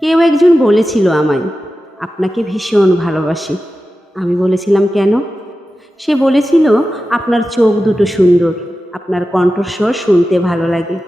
কেউ একজন বলেছিল আমায়, আপনাকে ভীষণ ভালোবাসি। আমি বলেছিলাম, কেন? সে বলেছিল, আপনার চোখ দুটো সুন্দর, আপনার কণ্ঠস্বর শুনতে ভালো লাগে।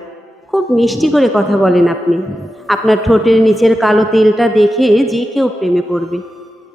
খুব মিষ্টি করে কথা বলেন আপনি। আপনার ঠোঁটের নিচের কালো তেলটা দেখে যে কেউ প্রেমে পড়বে।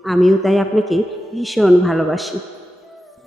আমিও তাই আপনাকে ভীষণ ভালোবাসি।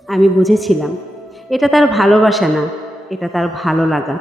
আমি বুঝেছিলাম, এটা তার ভালোবাসা না, এটা তার ভালো লাগা।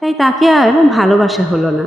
তাই তাকে আর ভালোবাসা হলো না।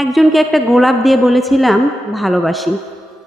একজনকে একটা গোলাপ দিয়ে বলেছিলাম, ভালোবাসি।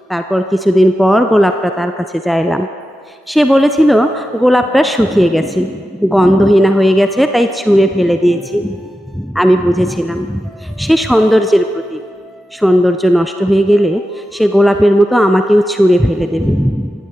তারপর কিছুদিন পর গোলাপটা তার কাছে চাইলাম। সে বলেছিল, গোলাপটা শুকিয়ে গেছে, গন্ধহীনা হয়ে গেছে, তাই ছুঁড়ে ফেলে দিয়েছি। আমি বুঝেছিলাম, সে সৌন্দর্যের প্রতীক। সৌন্দর্য নষ্ট হয়ে গেলে সে গোলাপের মতো আমাকেও ছুঁড়ে ফেলে দেবে।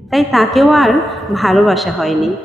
তাই তাকেও আর ভালোবাসা হয়নি।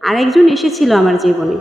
আরেকজন এসেছিল আমার জীবনে।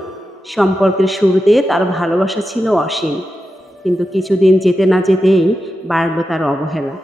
সম্পর্কের শুরুতে তার ভালোবাসা ছিল অসীম। কিন্তু কিছুদিন যেতে না যেতেই বাড়ল তার অবহেলা।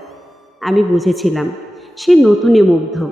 আমি বুঝেছিলাম, সে নতুনে মুগ্ধ।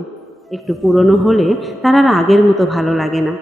একটু পুরনো হলে তার আর আগের মতো ভালো লাগে না।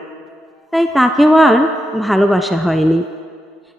তাই তাকেও আর ভালোবাসা হয়নি।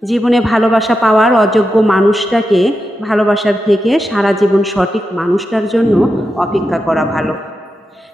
জীবনে ভালোবাসা পাওয়ার অযোগ্য মানুষটাকে ভালোবাসার থেকে সারা জীবন সঠিক মানুষটার জন্য অপেক্ষা করা ভালো।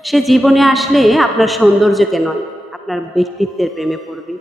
সে জীবনে আসলে আপনার সৌন্দর্যকে নয়, আপনার ব্যক্তিত্বের প্রেমে পড়বে।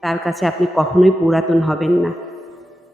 তার কাছে আপনি কখনোই পুরাতন হবেন না।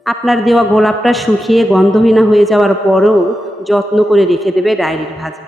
আপনার দেওয়া গোলাপটা শুকিয়ে গন্ধহীনা হয়ে যাওয়ার পরেও যত্ন করে রেখে দেবে ডায়েরির ভাজা।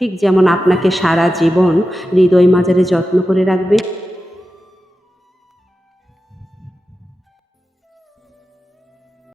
ঠিক যেমন আপনাকে সারা জীবন হৃদয় মাজারে যত্ন করে রাখবে।